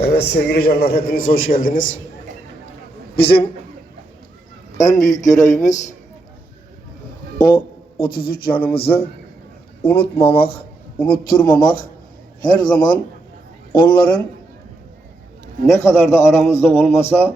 Evet sevgili canlar hepiniz hoş geldiniz. Bizim en büyük görevimiz o 33 canımızı unutmamak, unutturmamak, her zaman onların ne kadar da aramızda olmasa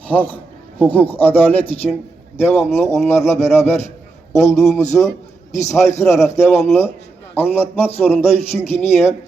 hak, hukuk, adalet için devamlı onlarla beraber olduğumuzu biz haykırarak devamlı anlatmak zorundayız. Çünkü niye?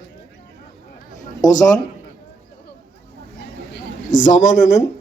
Ozan zamanının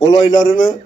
olaylarını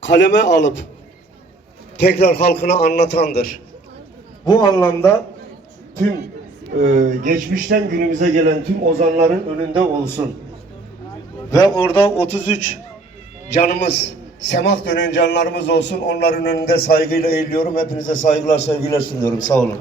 kaleme alıp tekrar halkına anlatandır. Bu anlamda tüm e, geçmişten günümüze gelen tüm ozanların önünde olsun. Ve orada 33 canımız, semak dönen canlarımız olsun. Onların önünde saygıyla eğiliyorum. Hepinize saygılar, sevgiler sunuyorum. Sağ olun.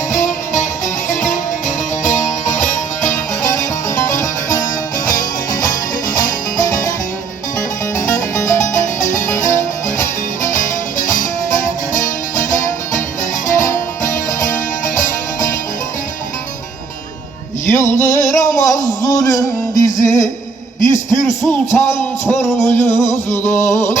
Yıldıramaz zulüm bizi Biz Pir Sultan torunuyuz dost.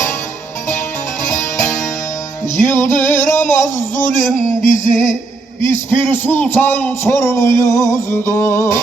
Yıldıramaz zulüm bizi Biz Pir Sultan torunuyuz dost.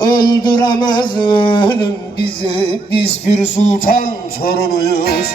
Öldüremez ölüm bizi Biz Pir Sultan torunuyuz.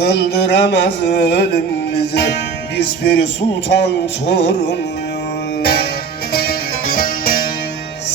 Öldüremez ölüm bizi Biz Pir Sultan torunuyuz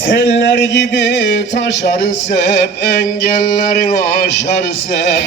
Seller gibi taşarız hep Engelleri aşarız hep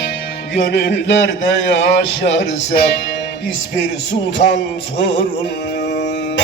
Gönüllerde yaşarız hep Biz bir sultan torunuyuz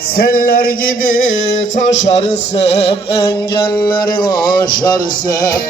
Seller gibi taşarız hep Engelleri aşarız hep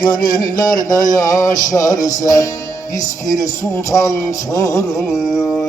Gönüllerde yaşarız hep Biz bir sultan torunuyuz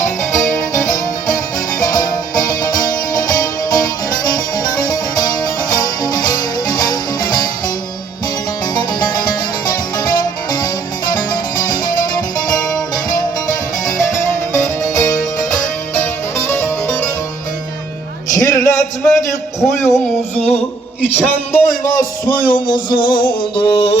Kirletmedik kuyumuzu, içen doymaz suyumuzu.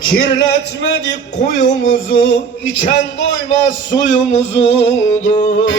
Kirletmedik kuyumuzu, içen doymaz suyumuzu.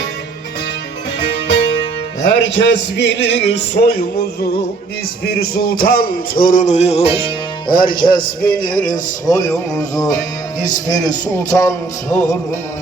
Herkes bilir soyumuzu, biz bir sultan torunuyuz. Herkes bilir soyumuzu, biz bir sultan torunuyuz.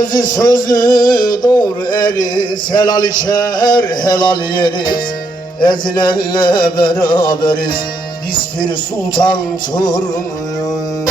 Özü sözü doğru eriz Helal içer helal yeriz. Ezilenle beraberiz Biz bir sultan torunuyuz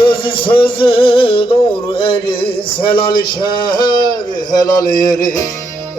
Özü sözü doğru eriz Helal içer helal yeriz.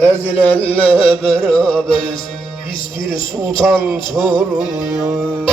Ezilenle beraberiz Biz bir sultan torunuyuz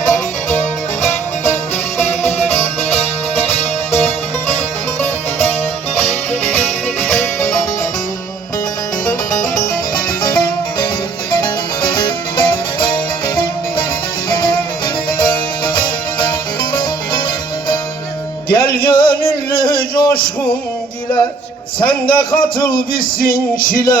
Gel gönüllü coşkun dile Sen de katıl bitsin çile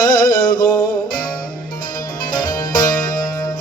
dost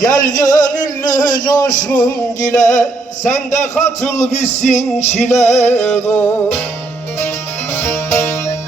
Gel gönüllü coşkun dile Sen de katıl bitsin çile dost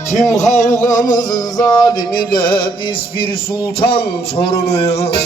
Tüm kavgamız zalim ile Biz bir sultan torunuyuz.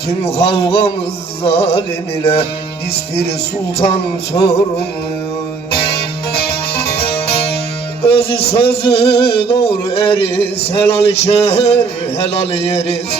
Tüm kavgamız zalim ile Biz bir sultan torunuyuz Özü sözü doğru eriz Helal içer helal yeriz.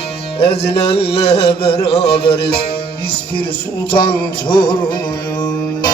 Ezilenle beraberiz Biz bir sultan torunuyuz.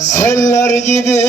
Seller gibi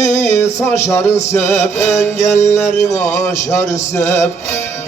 taşarız hep Engelleri aşarız hep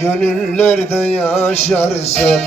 Gönüllerde yaşarız hep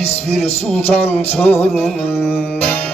Biz bir sultan torunuyuz